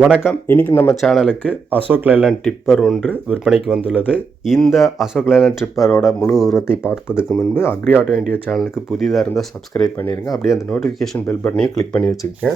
வணக்கம். இன்றைக்கி நம்ம சேனலுக்கு அசோக் லைலாண்ட் டிப்பர் ஒன்று விற்பனைக்கு வந்துள்ளது. இந்த அசோக் லைலாண்ட் டிப்பரோட முழு விவரத்தை பார்ப்பதற்கு முன்பு அக்ரி ஆட்டோ இண்டியா சேனலுக்கு புதிதாக இருந்தால் சப்ஸ்கிரைப் பண்ணிடுங்க அப்படியே அந்த நோட்டிஃபிகேஷன் பெல் பட்டனையும் கிளிக் பண்ணி வச்சுக்கோங்க.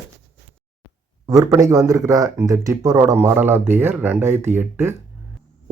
விற்பனைக்கு வந்திருக்கிற இந்த டிப்பரோட மாடல் ஆஃப் தி இயர் ரெண்டாயிரத்தி எட்டு.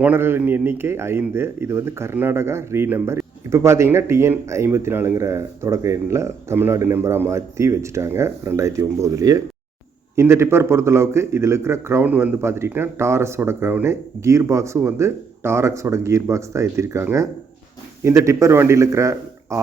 ஓனர்களின் எண்ணிக்கை ஐந்து. இது வந்து கர்நாடகா ரீ நம்பர் இப்போ பார்த்தீங்கன்னா டிஎன் ஐம்பத்தி நாலுங்கிற தொடக்க எண்ணில் தமிழ்நாடு நம்பராக மாற்றி வச்சுட்டாங்க. ரெண்டாயிரத்தி ஒம்போதுலேயே இந்த டிப்பர் பொறுத்தளவுக்கு இதில் இருக்கிற க்ரௌன் வந்து பார்த்துட்டிங்கன்னா டாரஸோட க்ரௌனு கீர் பாக்ஸும் வந்து டாரக்ஸோட கீர் பாக்ஸ் தான் ஏற்றிருக்காங்க இந்த டிப்பர் வண்டியில் இருக்கிற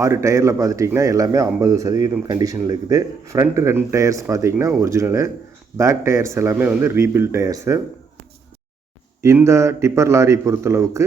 ஆறு டயரில் பார்த்துட்டிங்கன்னா எல்லாமே ஐம்பது சதவீதம் கண்டிஷனில் இருக்குது. ஃப்ரண்ட் ரெண்டு டயர்ஸ் பார்த்தீங்கன்னா ஒரிஜினலு பேக் டயர்ஸ் எல்லாமே வந்து ரீபில்ட் டயர்ஸு இந்த டிப்பர் லாரி பொறுத்தளவுக்கு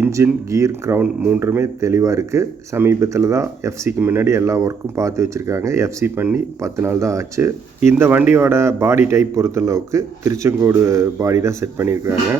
இன்ஜின் கீர் க்ரௌண்ட் மூன்றுமே தெளிவாக இருக்குது சமீபத்தில் தான் எஃப்சிக்கு முன்னாடி எல்லா ஒர்க்கும் பார்த்து வச்சுருக்காங்க. எஃப்சி பண்ணி பத்து நாள் தான் ஆச்சு. இந்த வண்டியோட பாடி டைப் பொறுத்தளவுக்கு திருச்செங்கோடு பாடி தான் செட் பண்ணியிருக்காங்க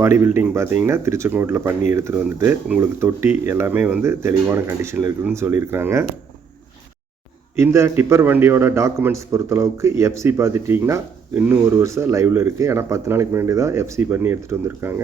பாடி பில்டிங் பார்த்தீங்கன்னா திருச்செங்கோட்டில் பண்ணி எடுத்துகிட்டு வந்துட்டு உங்களுக்கு தொட்டி எல்லாமே வந்து தெளிவான கண்டிஷனில் இருக்குதுன்னு சொல்லியிருக்காங்க இந்த டிப்பர் வண்டியோட டாக்குமெண்ட்ஸ் பொறுத்தளவுக்கு எஃப்சி பார்த்துட்டிங்கன்னா இன்னும் ஒரு வருஷம் லைவில் இருக்குது ஏன்னா பத்து நாளைக்கு முன்னாடி தான் எஃப்சி பண்ணி எடுத்துகிட்டு வந்திருக்காங்க.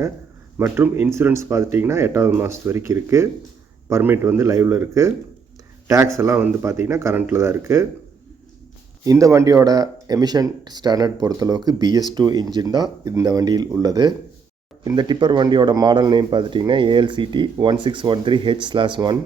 மற்றும் இன்சூரன்ஸ் பார்த்துட்டிங்கன்னா எட்டாவது மாதத்து வரைக்கும் இருக்குது பர்மிட் வந்து லைவில் இருக்குது டேக்ஸ் எல்லாம் வந்து பார்த்திங்கன்னா கரண்ட்டில் தான் இருக்குது இந்த வண்டியோட எமிஷன் ஸ்டாண்டர்ட் பொறுத்தளவுக்கு பிஎஸ் டூ இன்ஜின் தான் இந்த வண்டியில் உள்ளது. இந்த டிப்பர் வண்டியோட மாடல் நேம் பார்த்துட்டிங்கன்னா ALCD one six one three H slash one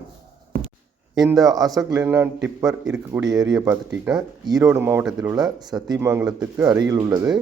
இந்த அசோக் லேலாண்ட் டிப்பர் இருக்கக்கூடிய ஏரியா பார்த்துட்டிங்கன்னா ஈரோடு மாவட்டத்தில் உள்ள சத்தியமங்கலத்துக்கு அருகில் உள்ளது.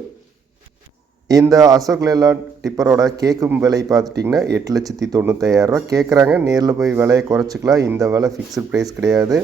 இந்த அசோக் லேலாண்ட் டிப்பரோட கேட்கும் விலை பார்த்துட்டிங்கன்னா எட்டு லட்சத்தி தொண்ணூத்தாயிரரூவா கேட்குறாங்க நேரில் போய் விலையை குறைச்சிக்கலாம். இந்த விலை ஃபிக்ஸ்டு ப்ரைஸ் கிடையாது.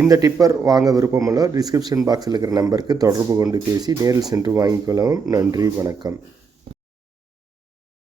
இந்த டிப்பர் வாங்க விருப்பமுள்ள டிஸ்கிரிப்ஷன் பாக்ஸில் இருக்கிற நம்பருக்கு தொடர்பு கொண்டு பேசி நேரில் சென்று வாங்கிக்கொள்ளவும் நன்றி வணக்கம்.